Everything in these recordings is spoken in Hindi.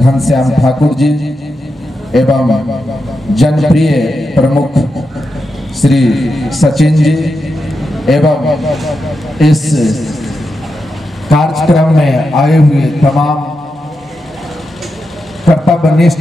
घनश्याम ठाकुर जी एवं जनप्रिय प्रमुख श्री सचिन जी एवं इस कार्यक्रम में आए हुए तमाम कर्तव्यनिष्ठ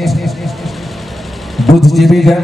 बुद्धिजीवी जन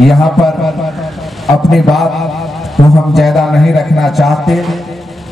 यहाँ पर अपनी बात को हम ज़्यादा नहीं रखना चाहते।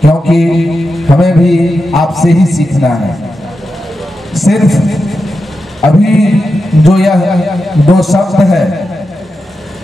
क्योंकि हमें भी आपसे ही सीखना है। सिर्फ़ अभी जो यह दो शब्द है,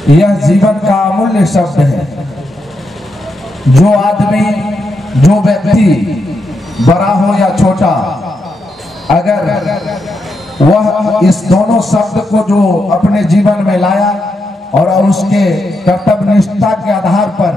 यह जीवन का अमूल्य शब्द है। जो आदमी, जो व्यक्ति, बड़ा हो या छोटा, अगर वह इस दोनों शब्द को जो अपने जीवन में लाया और उसके कर्तव्य निष्ठा के आधार पर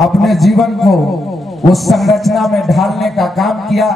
अपने जीवन को उस संरचना में ढालने का काम किया।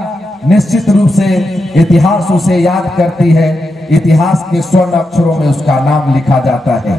निश्चित रूप से इतिहास उसे याद करती है। इतिहास के स्वर्ण अक्षरों में उसका नाम लिखा जाता है।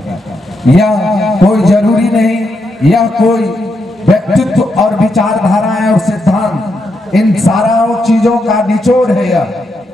यह कोई ज़रूरी नहीं, यह कोई व्यक्तित्व और विचारधाराएँ और सिद्धांत। इन सारा चीज़ों का निचोड़ है यह,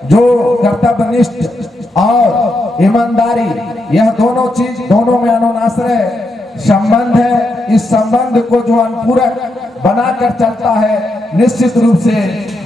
जो कर्तव्यनिष्ठ और ईमानदारी, यह दोनों चीज़, दोनों में अनुनाश्रय संबंध है। इस संबंध को जो अनुपूरक बनाकर चलता है, निश्चित रूप से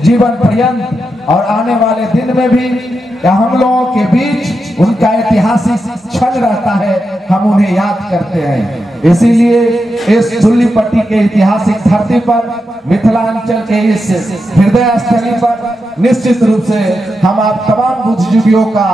जीवन पर्यंत और आने वाले दिन में भी हम लोगों के बीच उनका ऐतिहासिक क्षण रहता है, हम उन्हें याद करते हैं। इसीलिए इस पट्टी के ऐतिहासिक धरती पर, मिथिलांचल के इस हृदय स्थली पर निश्चित रूप से हम आप तमाम बुद्धिजीवियों का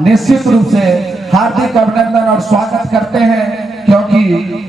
निश्चित रूप से हार्दिक अभिनंदन और स्वागत करते हैं।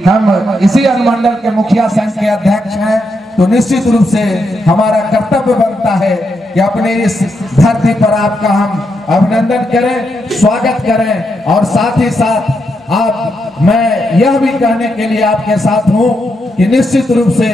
हम इसी अनुमंडल के मुखिया संघ के अध्यक्ष हैं तो निश्चित रूप से हमारा कर्तव्य बनता है कि अपने इस धरती पर आपका हम अभिनंदन करें, स्वागत करें, और साथ ही साथ आप, मैं यह भी कहने के लिए आपके साथ हूँ कि निश्चित रूप से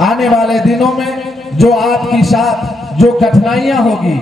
आने वाले दिनों में जो आपकी साथ, जो कठिनाइयाँ होगी,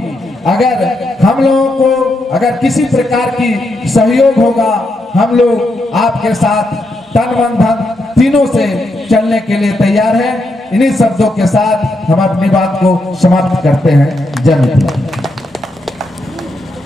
अगर हम लोगों को, अगर किसी प्रकार की सहयोग होगा, हम लोग आपके साथ तन मन धन तीनों से चलने के लिए तैयार है। इन्हीं शब्दों के साथ हम अपनी बात को समाप्त करते हैं। जय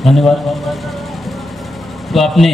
धन्यवाद। तो आपने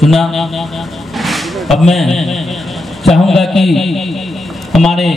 सुना। अब मैं चाहूँगा कि हमारे